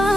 あ。